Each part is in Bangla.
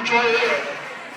সুচয়ে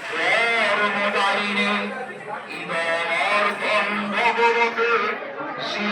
কর্মদায়িনে ইদমর্পণ ভগবতে শ্রী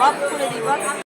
অফ করে দিই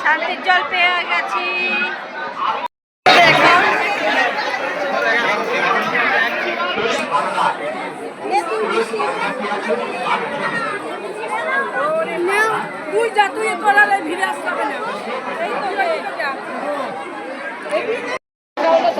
শান্তির জল পেয়ে গেছি তুই।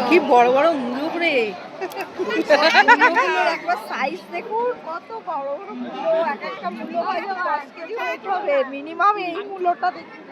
কি বড় বড় রে একবার সাইজ দেখুন কত বড় বড় এক একটা মূল্য হয়তো দশ কেজি হইতে হবে মিনিমাম এই মূল্যটা দেখুন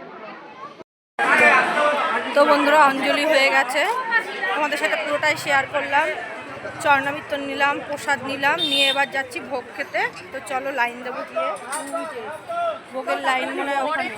তো বন্ধুরা অঞ্জলি হয়ে গেছে। তোমাদের সাথে পুরোটাই শেয়ার করলাম। চরণামিত্তর নিলাম প্রসাদ নিলাম নিয়ে এবার যাচ্ছি ভোগ খেতে। তো চলো লাইন দেবো গিয়ে। ভোগের লাইন মনে হয় ওখানে।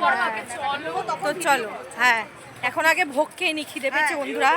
তো চলো হ্যাঁ এখন আগে ভোগ খেয়ে নি খিদে পেয়েছে বন্ধুরা।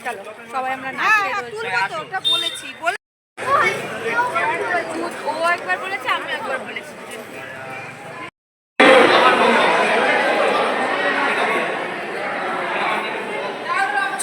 চলো সবাই আমরা না খেয়ে রয়েছি ওটা বলেছি বলে ও একবার বলেছে আমি একবার বলেছি।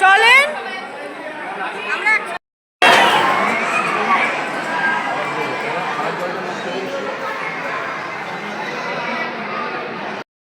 চলেন। আমরা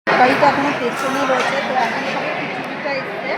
গাড়িটা এখনও পেছনে রয়েছে তো এখন সবাই খিচুড়িটা এসছে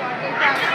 তরকারিটা আসছে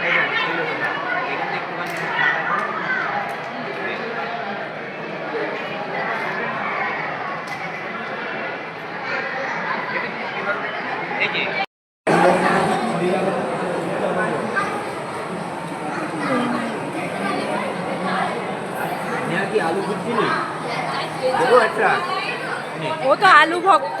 ও তো আলু ভক্ত।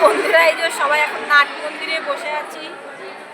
বন্ধুরা, এই যে সবাই এখন নাট মন্দিরে বসে আছি।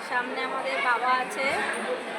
সামনে আমাদের বাবা আছে।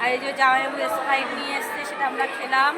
আর এই যে জামাইবাবু স্প্রাইট নিয়ে এসছে, সেটা আমরা খেলাম।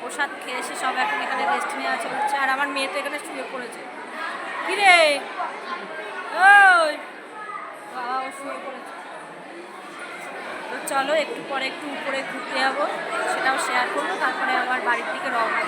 প্রসাদ খেয়ে এসে সব এখন এখানে রেস্ট নেওয়া চলছে আর আমার মেয়ে তো এখানে শুয়ে পড়েছে। কিরে? ওই বাবা ও শুয়ে পড়েছে। তো চলো একটু পরে একটু উপরে ঘুরতে যাব, সেটাও শেয়ার করব, তারপরে আবার বাড়ির দিকে রওনা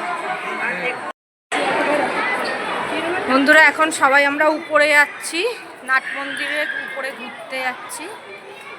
বন্ধুরা, এখন সবাই আমরা উপরে যাচ্ছি, নাট মন্দিরের উপরে ঘুরতে যাচ্ছি।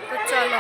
তো চলো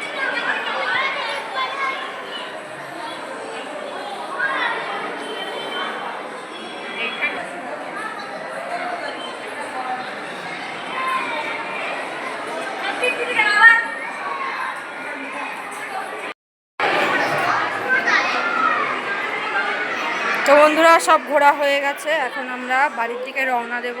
তো বন্ধুরা সব ঘোরা হয়ে গেছে। এখন আমরা বাড়ির দিকে রওনা দেব।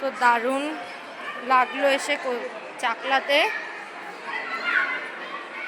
তো দারুণ লাগল এসে চাকলাতে।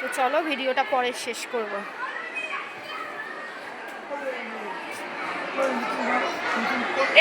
তো চলো ভিডিওটা পরে শেষ করব।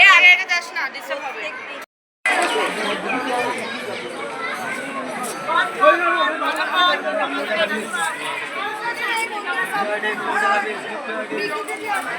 এ, আগে আগে যাস না ডিস্টার্ব হবে।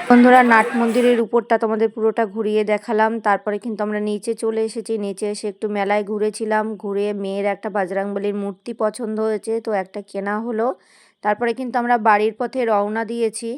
বন্ধুরা, নাট মন্দিরের উপরটা তোমাদের পুরোটা ঘুরিয়ে দেখালাম। তারপরে কিন্তু আমরা নিচে চলে এসেছি। নিচে এসে একটু মেলায় ঘুরেছিলাম। ঘুরে মেয়ের একটা বাজরাংবলির মূর্তি পছন্দ হয়েছে, তো একটা কেনা হলো। তারপরে কিন্তু আমরা বাড়ির পথে রওনা দিয়েছি।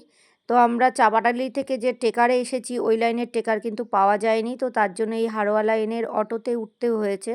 তো আমরা চাপাটালি থেকে যে টেকারে এসেছি, ওই লাইনের টেকার কিন্তু পাওয়া যায়নি। তো তার জন্য এই হাড়োয়া লাইনের অটোতে উঠতে হয়েছে।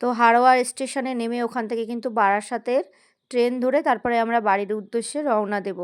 তো হাড়োয়া স্টেশনে নেমে ওখান থেকে কিন্তু বারাসাতের ট্রেন ধরে তারপরে আমরা বাড়ির উদ্দেশ্যে রওনা দেব।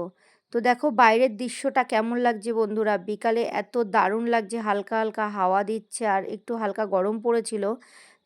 তো দেখো বাইরের দৃশ্যটা কেমন লাগছে বন্ধুরা? বিকালে এত দারুণ লাগছে, হালকা হালকা হাওয়া দিচ্ছে আর একটু হালকা গরম পড়েছিল।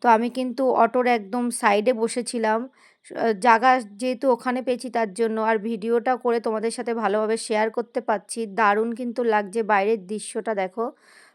তো আমি কিন্তু অটোর একদম সাইডে বসেছিলাম। জায়গা যেহেতু ওখানে পেয়েছি তার জন্য আর ভিডিওটা করে তোমাদের সাথে ভালোভাবে শেয়ার করতে পারছি। দারুণ কিন্তু লাগছে বাইরের দৃশ্যটা দেখো।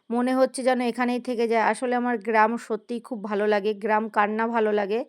মনে হচ্ছে যেন এখানেই থেকে যায়। আসলে আমার গ্রাম সত্যিই খুব ভালো লাগে। গ্রাম কার না ভালো লাগে?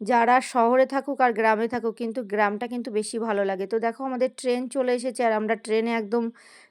যারা শহরে থাকুক আর গ্রামে থাকুক কিন্তু গ্রামটা কিন্তু বেশি ভালো লাগে। তো দেখো আমাদের ট্রেন চলে এসেছে আর আমরা ট্রেনে একদম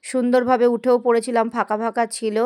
সুন্দরভাবে উঠেও পড়েছিলাম ফাঁকা ফাঁকা ছিল।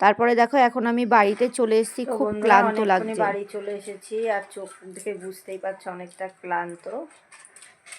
তারপরে দেখো এখন আমি বাড়িতে চলে এসেছি খুব ক্লান্ত লাগছে। বাড়ি চলে এসেছি আর চোখ দেখে বুঝতেই পারছ অনেকটা ক্লান্ত।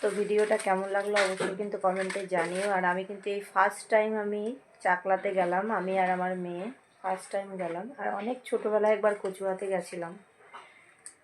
তো ভিডিওটা কেমন লাগল অবশ্যই কিন্তু কমেন্টে জানিও। আর আমি কিন্তু এই ফার্স্ট টাইম আমি চাকলাতে গেলাম আমি আর আমার মেয়ে ফার্স্ট টাইম গেলাম। আর অনেক ছোটোবেলায় একবার কচুয়াতে গেছিলাম।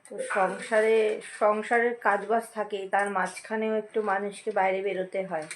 তো সংসারে, সংসারের কাজবাজ থাকেই, তার মাঝখানেও একটু মানুষকে বাইরে বেরোতে হয়।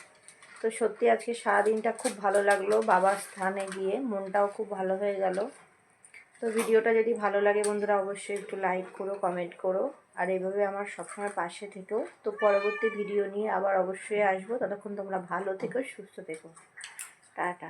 তো সত্যি আজকে সারাদিনটা খুব ভালো লাগল, বাবার স্থানে গিয়ে মনটাও খুব ভালো হয়ে গেল। তো ভিডিওটা যদি ভালো লাগে বন্ধুরা, অবশ্যই একটু লাইক করো, কমেন্ট করো, আর এইভাবে আমার সবসময় পাশে থেকো। তো পরবর্তী ভিডিও নিয়ে আবার অবশ্যই আসব। ততক্ষণ তোমরা ভালো থেকো, সুস্থ থেকো। টাটা।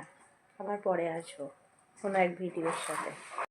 আবার পরে আসব কোনো এক ভিডিওর সাথে